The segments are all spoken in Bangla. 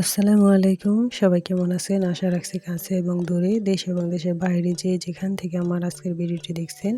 আসসালামু আলাইকুম। সবাই কেমন আছেন? আশা রাখছি কাছে এবং দূরে। দেশ এবং দেশের বাইরে যে যেখান থেকে আমার আজকের ভিডিওটি দেখছেন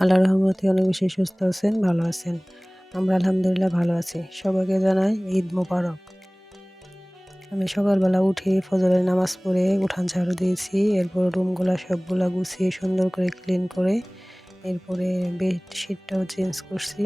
আল্লাহ রহমতে অনেক বেশি সুস্থ আছেন, ভালো আছেন। আমরা আলহামদুলিল্লাহ ভালো আছি। সবাইকে জানাই ঈদ মোবারক। আমি সকালবেলা উঠে ফজরের নামাজ পড়ে উঠান ঝাড়ু দিয়েছি। এরপর রুমগুলা সবগুলা গুছিয়ে সুন্দর করে ক্লিন করে এরপরে বেডশিটটাও চেঞ্জ করছি।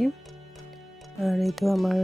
আর এই তো আমার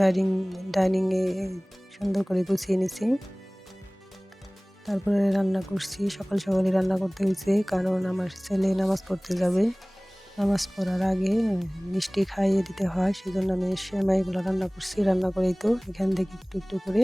ডাইনিং, ডাইনিংয়ে সুন্দর করে গুছিয়ে নিছি। তারপরে রান্না করছি, সকাল সকালে রান্না করতে হয়েছে, কারণ আমার ছেলে নামাজ পড়তে যাবে। নামাজ পড়ার আগে মিষ্টি খাইয়ে দিতে হয়, সেজন্য আমি সেমাইগুলো রান্না করছি, রান্না করেই তো এখান থেকে একটু একটু করে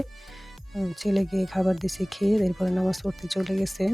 ছেলেকে খাবার দিছি খেয়ে এরপরে নামাজ পড়তে চলে গেছে।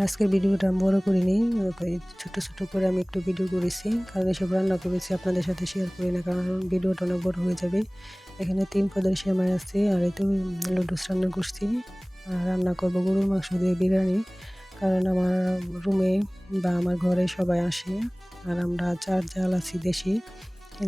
আজকের ভিডিওটা আমি বড় করিনি ছোট ছোট করে আমি একটু ভিডিও করেছি। কারণ এসব রান্না করেছি, আপনাদের সাথে শেয়ার করি না, কারণ ভিডিওটা অনেক বড় হয়ে যাবে। এখানে তিন পদের সেমাই আছে, আর এই তো লুডুস রান্না করছি। আর রান্না করব গরুর মাংস দিয়ে বিরিয়ানি। কারণ আমার রুমে বা আমার ঘরে সবাই আসে, আর আমরা চার জাল আছি দেশি।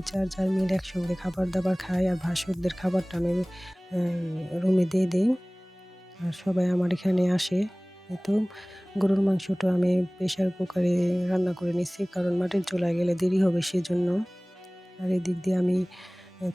চার চার মিলে একসঙ্গে খাবার দাবার খাই, আর ভাসুরদের খাবারটা আমি রুমে দিয়ে দিই। আর সবাই আমার এখানে আসে। তো গরুর মাংসটা আমি প্রেশার কুকারে রান্না করে নিচ্ছি কারণ মাটির চুলায় গেলে দেরি হবে সেজন্য। আর এদিক দিয়ে আমি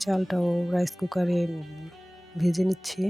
চালটাও রাইস কুকারে ভেজে নিচ্ছি।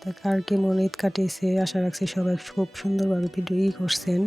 তা কার কেমন ঈদ কাটিয়েছে আশা রাখছি সবাই খুব সুন্দরভাবে ভিডিও ই করছেন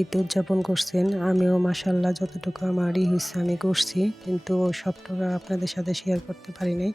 ঈদ উদযাপন করছেন। আমিও মাসাল্লাহ যতটুকু আমার ই হয়েছে আমি করছি, কিন্তু সবটুকু আপনাদের সাথে শেয়ার করতে পারি নাই,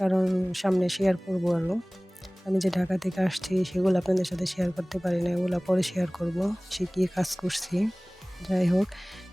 কারণ সামনে শেয়ার করব আরও আমি যে ঢাকা থেকে আসছি, সেগুলো আপনাদের সাথে শেয়ার করতে পারি না, এগুলো পরে শেয়ার করব। সে কী কাজ করছি? যাই হোক,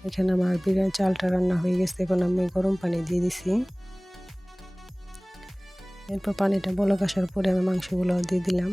এখানে আমার বিরিয়ানি চালটা রান্না হয়ে গেছে, এখন আমি গরম পানি দিয়ে দিছি। এরপর পানিটা বলক আসার পরে আমি মাংসগুলো দিয়ে দিলাম।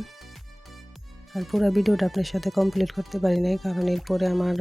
আর পুরো ভিডিওটা আপনার সাথে কমপ্লিট করতে পারি নাই, কারণ এরপরে আমার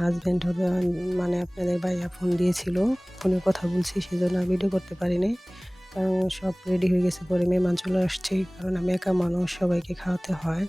হাজব্যান্ড হবে মানে আপনাদের ভাইয়া ফোন দিয়েছিল ফোনে কথা বলছি, সেজন্য ভিডিও করতে পারি কারণ সব রেডি হয়ে গেছে, পরে মেহমান চলে আসছে, কারণ আমি একা মানুষ, সবাইকে খাওয়াতে হয়।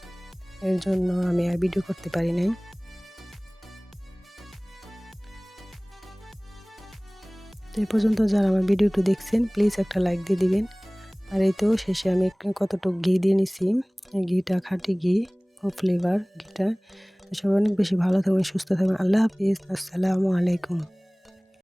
এর জন্য আমি আর ভিডিও করতে পারি নাই। তো এই পর্যন্ত যারা আমার ভিডিওটি দেখছেন প্লিজ একটা লাইক দিয়ে দিবেন। আর এই তো শেষে আমি কতটুকু ঘি দিয়ে নিছি। ঘিটা, খাঁটি ঘি ও ফ্লেভার ঘিটা। সবাই অনেক বেশি ভালো থাকবেন, সুস্থ থাকবেন। আল্লাহ হাফিজ, আসসালামু আলাইকুম।